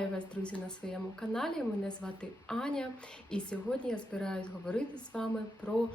Вітаю вас, друзі, на своєму каналі. Мене звати Аня, і сьогодні я збираюсь говорити з вами про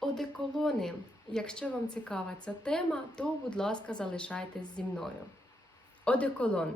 одеколони. Якщо вам цікава ця тема, то, будь ласка, залишайтесь зі мною. Одеколон.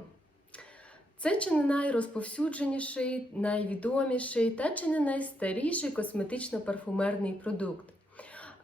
Це чи не найрозповсюдженіший, найвідоміший та чи не найстаріший косметично-парфумерний продукт.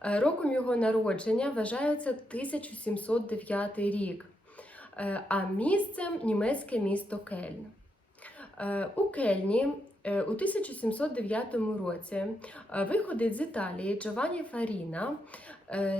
Е, Роком його народження вважається 1709 рік, Е, а місцем німецьке місто Кельн. Е, У Кельні е, у 1709 році е, виходить з Італії Джованні Фаріна,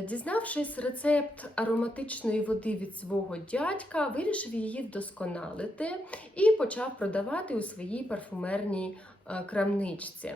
дізнавшись рецепт ароматичної води від свого дядька, вирішив її вдосконалити і почав продавати у своїй парфумерній крамничці.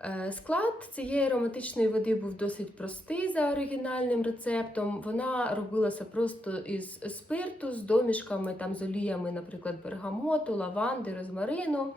Е, Склад цієї ароматичної води був досить простий за оригінальним рецептом. Вона робилася просто із спирту з домішками, там з оліями, наприклад, бергамоту, лаванди, розмарину.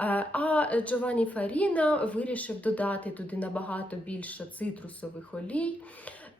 Е, А Джованні Фаріна вирішив додати туди набагато більше цитрусових олій.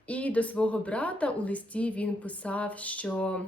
І до свого брата у листі він писав, що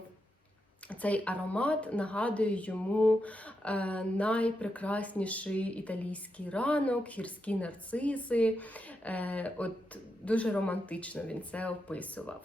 цей аромат нагадує йому е, найпрекрасніший італійський ранок, гірські нарциси. Е, от дуже романтично він це описував.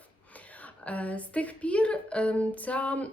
Е, З тих пір е, ця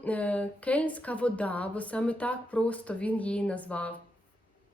кельнська вода, бо саме так просто він її назвав,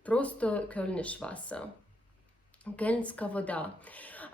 просто Кельнішваса. Кельнська вода.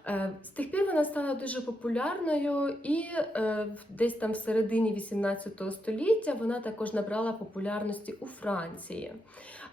Е, З тих пір вона стала дуже популярною, і е, десь там в середині 18 століття вона також набрала популярності у Франції.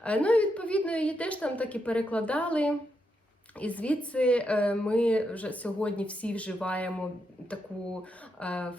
Е, Ну і відповідно її теж там так і перекладали. І звідси ми вже сьогодні всі вживаємо таку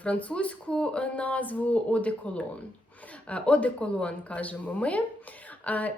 французьку назву одеколон. Одеколон кажемо ми.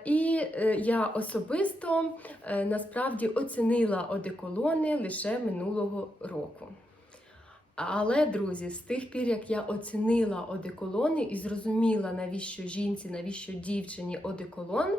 І е, я особисто е, насправді оцінила одеколони лише минулого року. Але, друзі, з тих пір, як я оцінила одеколони і зрозуміла, навіщо жінці, навіщо дівчині одеколон,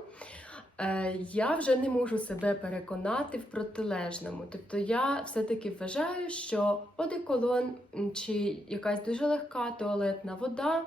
е, я вже не можу себе переконати в протилежному. Тобто я все-таки вважаю, що одеколон чи якась дуже легка туалетна вода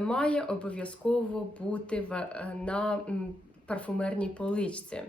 має обов'язково бути в, е, на парфумерній поличці.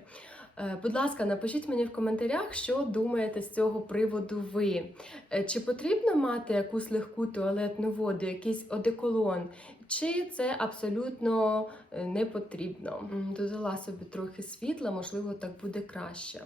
Е, Будь ласка, напишіть мені в коментарях, що думаєте з цього приводу ви. Е, Чи потрібно мати якусь легку туалетну воду, якийсь одеколон, чи це абсолютно е, не потрібно? Додала собі трохи світла, можливо, так буде краще.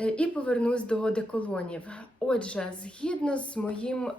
Е, І повернусь до одеколонів. Отже, згідно з, моїм,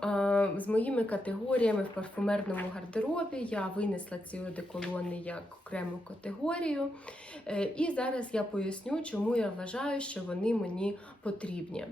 з моїми категоріями в парфумерному гардеробі, я винесла ці одеколони як окрему категорію. Е, І зараз я поясню, чому я вважаю, що вони мені потрібні.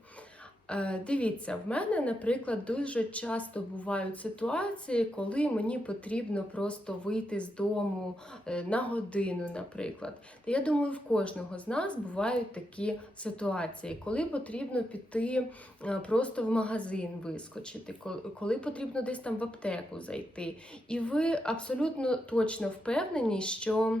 Е, Дивіться, в мене, наприклад, дуже часто бувають ситуації, коли мені потрібно просто вийти з дому е, на годину, наприклад. Та я думаю, в кожного з нас бувають такі ситуації, коли потрібно піти е, просто в магазин вискочити, коли потрібно десь там в аптеку зайти. І ви абсолютно точно впевнені, що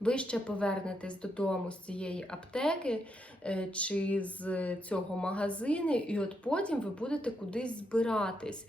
ви ще повернетесь додому з цієї аптеки е, чи з цього магазину, і от потім ви будете кудись збиратись.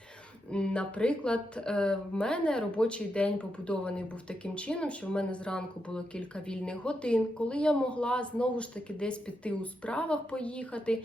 Наприклад, е, в мене робочий день побудований був таким чином, що в мене зранку було кілька вільних годин, коли я могла знову ж таки десь піти у справах поїхати.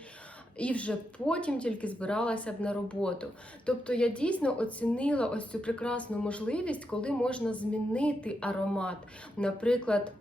І вже потім тільки збиралася б на роботу. Тобто я дійсно оцінила ось цю прекрасну можливість, коли можна змінити аромат. Наприклад,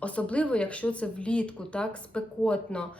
особливо якщо це влітку, так спекотно.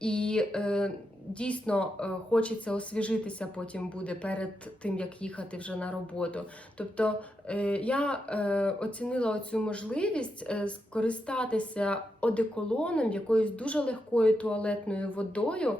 І е, дійсно е, хочеться освіжитися потім буде перед тим, як їхати вже на роботу. Тобто е, я е, оцінила цю можливість скористатися одеколоном, якоюсь дуже легкою туалетною водою.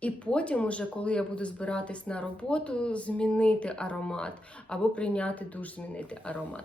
І потім, уже коли я буду збиратись на роботу, змінити аромат або прийняти душ, змінити аромат.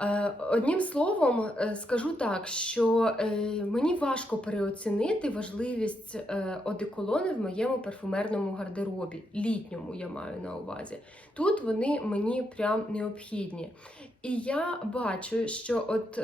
Е, Одним словом, е, скажу так, що е, мені важко переоцінити важливість одеколони в моєму парфумерному гардеробі, літньому я маю на увазі. Тут вони мені прям необхідні. І я бачу, що от.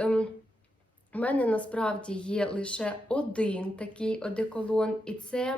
У мене насправді є лише один такий одеколон, і це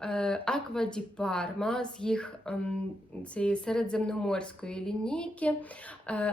е, Аква Ді Парма з їх ем, цієї середземноморської лінійки е,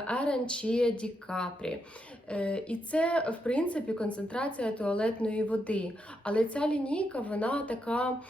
Аранчія Ді Капрі. Е, І це, в принципі, концентрація туалетної води. Але ця лінійка, вона така,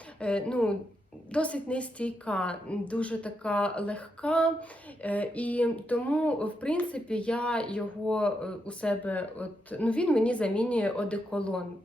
ну. Досить нестійка, дуже така легка, е, і тому, в принципі, я його е, у себе, от, ну він мені замінює одеколон,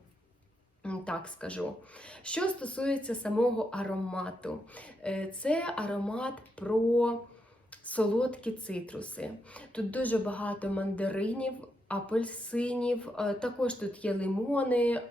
так скажу. Що стосується самого аромату, е, це аромат про солодкі цитруси. Тут дуже багато мандаринів, апельсинів, е, також тут є лимони е,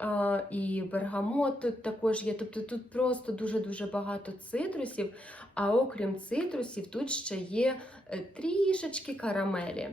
і бергамот тут також є. Тобто тут просто дуже-дуже багато цитрусів, а окрім цитрусів, тут ще є е, трішечки карамелі.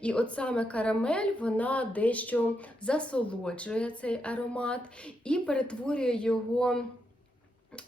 І от саме карамель вона дещо засолоджує цей аромат і перетворює його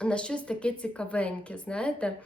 на щось таке цікавеньке, знаєте.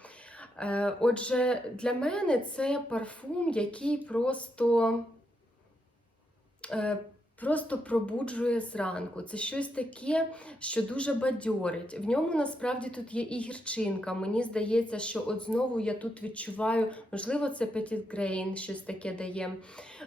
Е, Отже, для мене це парфум, який просто, е, просто пробуджує зранку. Це щось таке, що дуже бадьорить. В ньому насправді тут є і гірчинка. Мені здається, що от знову я тут відчуваю, можливо, це Petit Grain щось таке дає.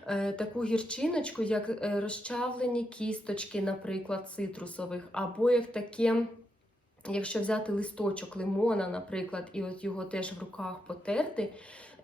е, Таку гірчиночку, як розчавлені кісточки, наприклад, цитрусових, або як таке. Якщо взяти листочок лимона, наприклад, і от його теж в руках потерти,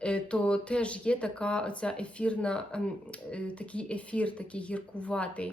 е, то теж є така оця ефірна, ем, е, такий ефір, такий гіркуватий.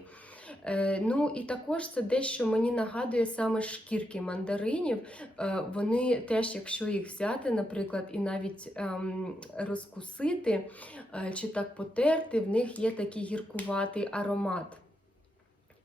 Е, Ну і також це дещо мені нагадує саме шкірки мандаринів. Вони теж, якщо їх взяти, наприклад, і навіть ем, розкусити чи так потерти, в них є такий гіркуватий аромат.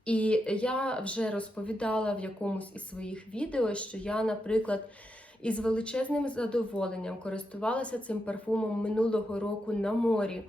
І я вже розповідала в якомусь із своїх відео, що я, наприклад, із величезним задоволенням користувалася цим парфумом минулого року на морі.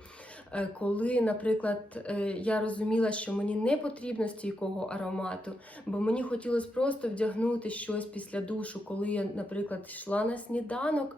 е, Коли, наприклад, е, я розуміла, що мені не потрібно стійкого аромату, бо мені хотілося просто вдягнути щось після душу, коли я, наприклад, йшла на сніданок.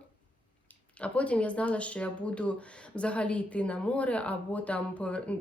А потім я знала, що я буду взагалі йти на море або там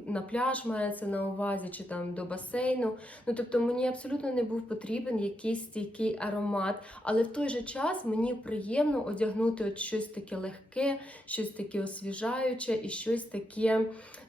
на пляж мається на увазі, чи там до басейну. Ну тобто мені абсолютно не був потрібен якийсь стійкий аромат, але в той же час мені приємно одягнути от щось таке легке, щось таке освіжаюче і щось таке,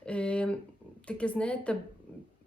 е, таке, знаєте,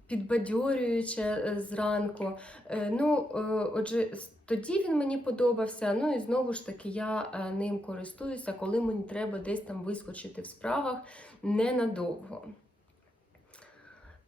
підбадьорююче е, зранку. Е, ну, е, отже, тоді він мені подобався. Ну і знову ж таки я ним користуюся, коли мені треба десь там вискочити в справах ненадовго.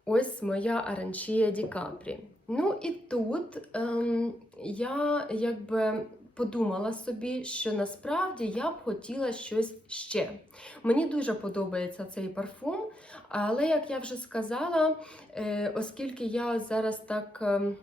Ось моя аранчія Ді Капрі. Ну і тут ем, я якби подумала собі, що насправді я б хотіла щось ще. Мені дуже подобається цей парфум, але як я вже сказала, е, оскільки я зараз так. ем,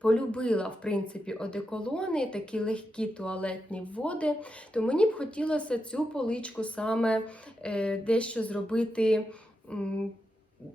Полюбила, в принципі, одеколони, такі легкі туалетні води, то мені б хотілося цю поличку саме е, дещо зробити,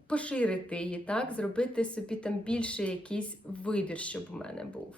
поширити її, так? зробити собі там більше якийсь вибір, щоб у мене був.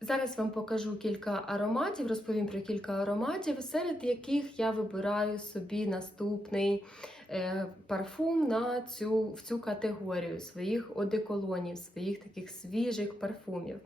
Зараз вам покажу кілька ароматів, розповім про кілька ароматів, серед яких я вибираю собі наступний е, парфум на цю, в цю категорію своїх одеколонів, своїх таких свіжих парфумів.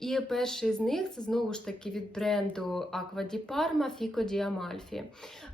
І перший з них це знову ж таки від бренду Acqua di Parma Fico di Amalfi.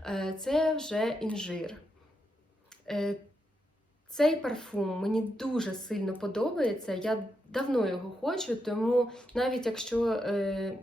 Е, Це вже інжир. Е, Цей парфум мені дуже сильно подобається. Я давно його хочу, тому навіть якщо е,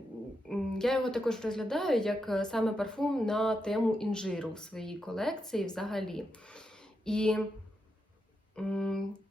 я його також розглядаю як е, саме парфум на тему інжиру в своїй колекції взагалі. І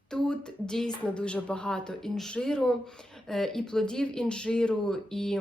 тут дійсно дуже багато інжиру, е, і плодів інжиру, і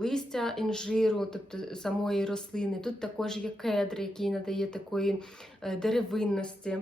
листя інжиру, тобто самої рослини. Тут також є кедр, який надає такої е, деревинності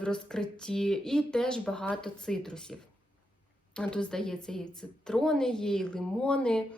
в розкритті, і теж багато цитрусів. Тут, здається, і цитрони, є, і лимони,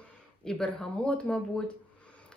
і бергамот, мабуть.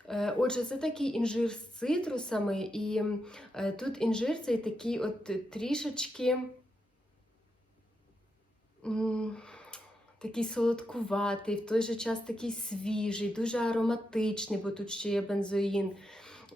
Е, Отже, це такий інжир з цитрусами, і е, тут інжир цей такий от трішечки такий солодкуватий, в той же час такий свіжий, дуже ароматичний, бо тут ще є бензоїн.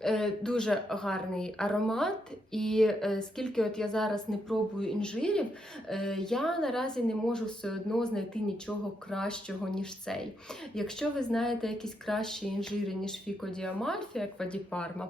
Е, Дуже гарний аромат, і е, скільки от я зараз не пробую інжирів, е, я наразі не можу все одно знайти нічого кращого, ніж цей. Якщо ви знаєте якісь кращі інжири, ніж Фіко Діамальфі,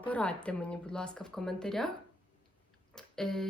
порадьте мені, будь ласка, в коментарях.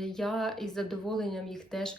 Я із задоволенням їх теж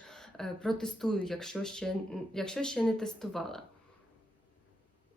протестую, якщо ще, якщо ще не тестувала.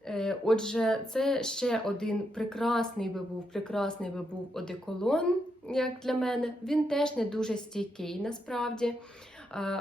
Е, Отже, це ще один прекрасний би був, прекрасний би був одеколон, як для мене. Він теж не дуже стійкий насправді. Е,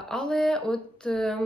Але от е,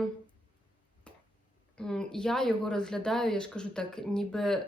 я його розглядаю, я ж кажу так, ніби е,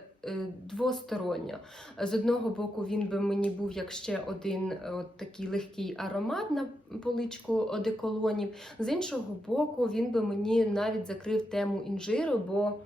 двосторонньо. З одного боку, він би мені був як ще один от такий легкий аромат на поличку одеколонів. З іншого боку, він би мені навіть закрив тему інжиру, бо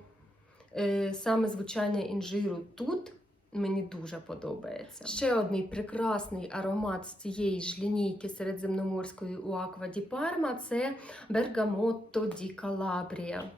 саме звучання інжиру тут мені дуже подобається. Ще один прекрасний аромат з цієї ж лінійки середземноморської у Аква ді Парма це Бергамотто ді Калабрія.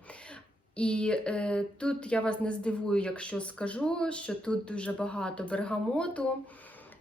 І е, тут я вас не здивую, якщо скажу, що тут дуже багато бергамоту,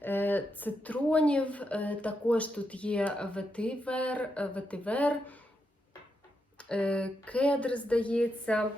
е, цитронів, е, також тут є ветивер, е, ветивер, е, кедр, здається.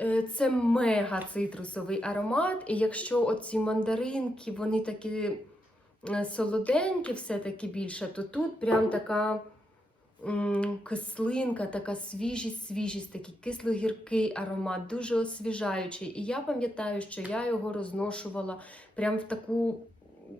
Е, Це мега цитрусовий аромат. І якщо оці мандаринки, вони такі е, солоденькі, все-таки більше, то тут прям така м, кислинка, така свіжість, свіжість, такий кисло-гіркий аромат, дуже освіжаючий. І я пам'ятаю, що я його розношувала прям в таку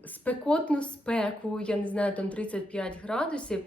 спекотну спеку, я не знаю, там 35 градусів.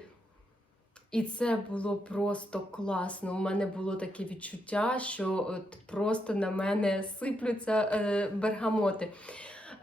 І це було просто класно. У мене було таке відчуття, що от просто на мене сиплються е, бергамоти.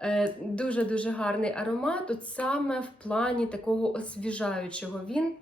Е, Дуже-дуже гарний аромат, от саме в плані такого освіжаючого. Він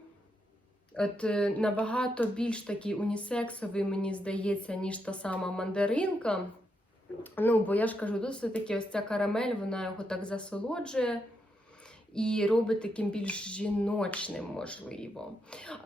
от, е, набагато більш такий унісексовий, мені здається, ніж та сама мандаринка. Ну, бо я ж кажу, тут все-таки ось ця карамель, вона його так засолоджує і робить таким більш жіночним, можливо.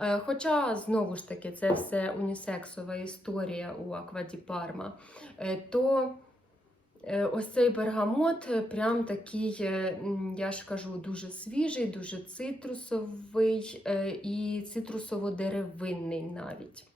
Е, Хоча, знову ж таки, це все унісексова історія у Акваді Парма, е, то е, ось цей бергамот прям такий, я ж кажу, дуже свіжий, дуже цитрусовий і цитрусово-деревинний навіть.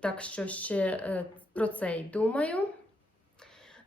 Так що ще про це й думаю.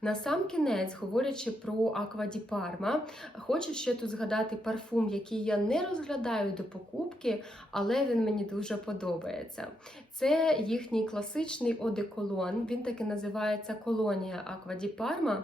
На сам кінець, говорячи про Аква Парма, хочу ще тут згадати парфум, який я не розглядаю до покупки, але він мені дуже подобається. Це їхній класичний одеколон. Він таки називається Колонія Аква Парма.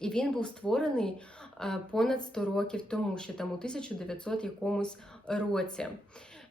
І він був створений е, понад 100 років тому, ще там у 1900 якомусь році.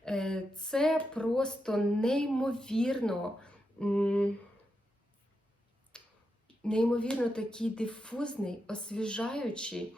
Е, Це просто неймовірно. Неймовірно такий дифузний, освіжаючий,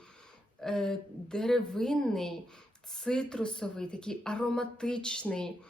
е, деревинний, цитрусовий, такий ароматичний,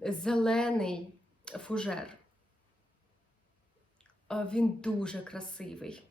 зелений фужер. Він дуже красивий.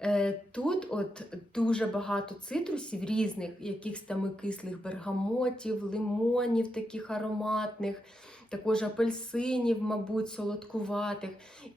Е, Тут от дуже багато цитрусів різних, якихось там і кислих бергамотів, лимонів таких ароматних, також апельсинів, мабуть, солодкуватих.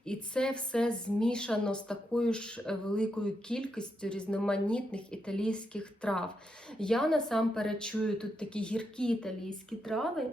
І це все змішано з такою ж е, великою кількістю різноманітних італійських трав. Я насамперед чую тут такі гіркі італійські трави.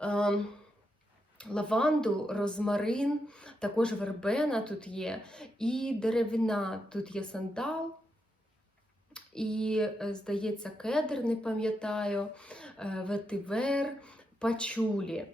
Ем, Лаванду, розмарин, також вербена тут є, і деревина, тут є сандал, і, е, здається, кедр, не пам'ятаю, е, ветивер, пачулі.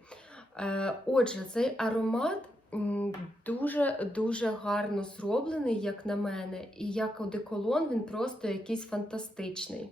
Е, Отже, цей аромат дуже-дуже гарно зроблений, як на мене, і як одеколон він просто якийсь фантастичний.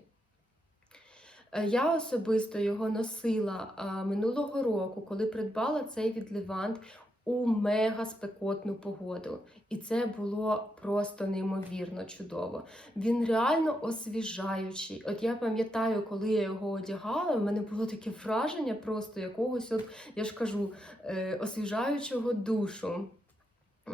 Е, Я особисто його носила минулого року, коли придбала цей від Левант у мега спекотну погоду. І це було просто неймовірно чудово. Він реально освіжаючий. От я пам'ятаю, коли я його одягала, в мене було таке враження просто якогось, от, я ж кажу, е, освіжаючого душу.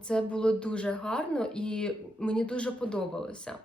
Це було дуже гарно і мені дуже подобалося.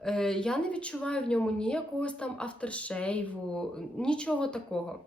Е, Я не відчуваю в ньому ніякогось там авторшейву, нічого такого.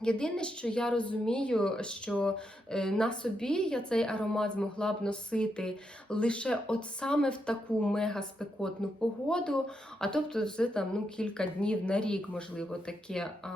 Єдине, що я розумію, що е, на собі я цей аромат змогла б носити лише от саме в таку мега спекотну погоду, а тобто це там ну, кілька днів на рік, можливо, таке а,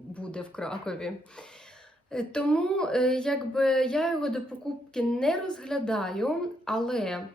буде в Кракові. Е, Тому е, якби я його до покупки не розглядаю, але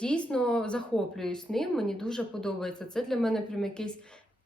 дійсно захоплююсь ним, мені дуже подобається. Це для мене прям якийсь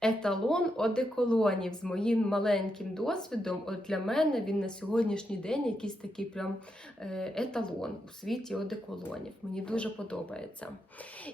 еталон одеколонів з моїм маленьким досвідом. От для мене він на сьогоднішній день якийсь такий прям е, еталон у світі одеколонів. Мені дуже подобається.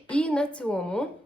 І на цьому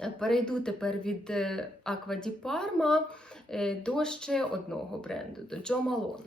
е, перейду тепер від е, Aqua di е, до ще одного бренду, до Джо Малон.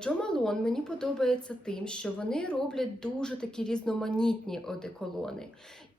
Джо Малон мені подобається тим, що вони роблять дуже такі різноманітні одеколони.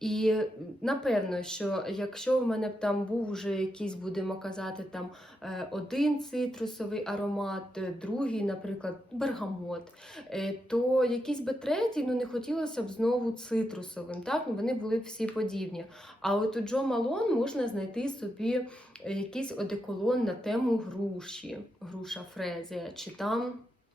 І напевно, що якщо в мене б там був вже якийсь, будемо казати, там е, один цитрусовий аромат, е, другий, наприклад, бергамот, е, то якийсь би третій, ну не хотілося б знову цитрусовим. Так, ну вони були б всі подібні. А от у Джо Малон можна знайти собі якийсь одеколон на тему груші, груша фрезія, чи там.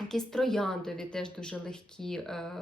Якісь трояндові теж дуже легкі е,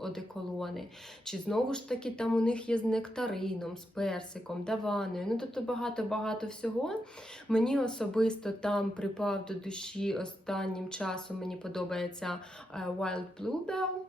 одеколони. Чи знову ж таки там у них є з нектарином, з персиком, даваною. Ну, тобто багато-багато всього. Мені особисто там припав до душі останнім часом, мені подобається е, Wild Bluebell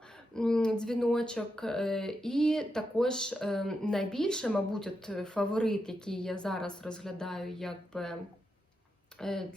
дзвіночок. Е, і також е, найбільше, мабуть, от фаворит, який я зараз розглядаю, якби. Е,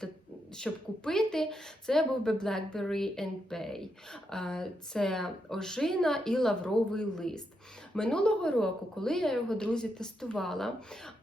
щоб купити, це був би Blackberry and Bay. Е, Це ожина і лавровий лист. Минулого року, коли я його, друзі, тестувала,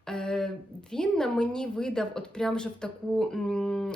е, він на мені видав от прям же в таку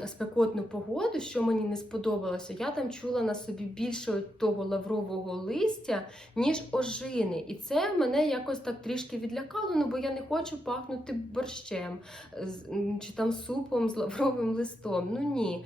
спекотну погоду, що мені не сподобалося. Я там чула на собі більше того лаврового листя, ніж ожини. І це мене якось так трішки відлякало, ну бо я не хочу пахнути борщем чи там супом з лавровим листом. Ну ні.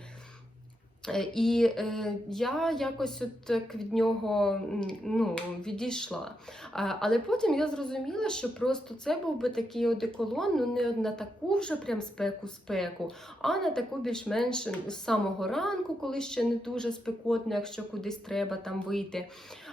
Е, І е, я якось от так від нього ну, відійшла. А, але потім я зрозуміла, що просто це був би такий одеколон, ну не на таку вже прям спеку-спеку, а на таку більш-менш з самого ранку, коли ще не дуже спекотно, якщо кудись треба там вийти.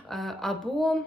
А, Або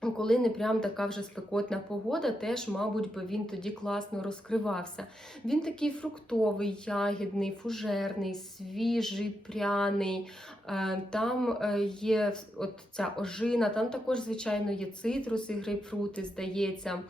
коли не прям така вже спекотна погода, теж, мабуть, би він тоді класно розкривався. Він такий фруктовий, ягідний, фужерний, свіжий, пряний. Е, Там е, є от ця ожина, там також, звичайно, є цитруси, грейпфрути, здається.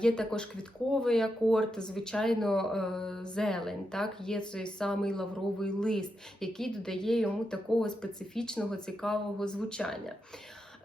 Є також квітковий акорд, звичайно, е, зелень. Так? Є цей самий лавровий лист, який додає йому такого специфічного, цікавого звучання.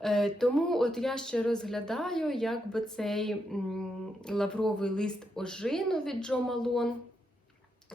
Е, Тому от я ще розглядаю, як би цей лавровий лист ожину від Джо Малон.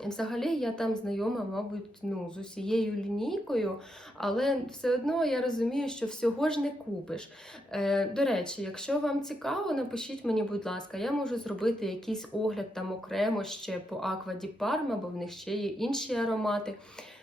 Взагалі, я там знайома, мабуть, ну, з усією лінійкою, але все одно я розумію, що всього ж не купиш. Е, до речі, якщо вам цікаво, напишіть мені, будь ласка, я можу зробити якийсь огляд там окремо ще по di Parma, бо в них ще є інші аромати.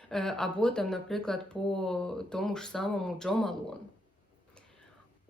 Е, або там, наприклад, по тому ж самому Джо Малон.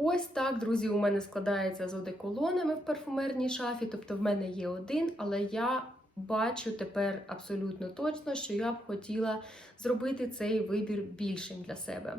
Ось так, друзі, у мене складається з одеколонами в парфумерній шафі. Тобто в мене є один, але я бачу тепер абсолютно точно, що я б хотіла зробити цей вибір більшим для себе.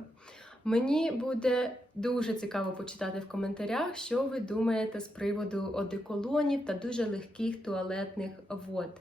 Мені буде дуже цікаво почитати в коментарях, що ви думаєте з приводу одеколонів та дуже легких туалетних вод.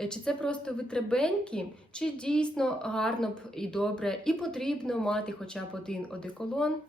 Е, Чи це просто витребенькі, чи дійсно гарно б і добре, і потрібно мати хоча б один одеколон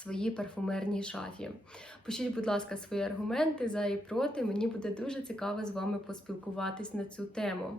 своїй парфумерній шафі. Пишіть, будь ласка, свої аргументи за і проти. Мені буде дуже цікаво з вами поспілкуватись на цю тему.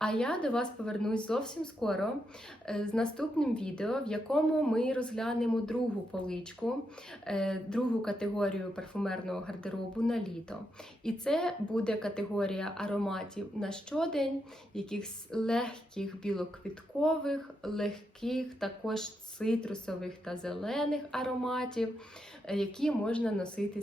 А я до вас повернусь зовсім скоро е, з наступним відео, в якому ми розглянемо другу поличку, е, другу категорію парфумерного гардеробу на літо. І це буде категорія ароматів на щодень, якихось легких білоквіткових, легких, також цитрусових та зелених ароматів, е, які можна носити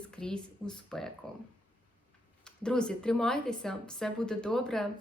скрізь у спеку. Друзі, тримайтеся, все буде добре.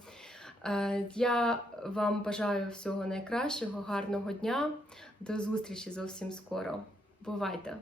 Е, Я вам бажаю всього найкращого, гарного дня. До зустрічі зовсім скоро. Бувайте!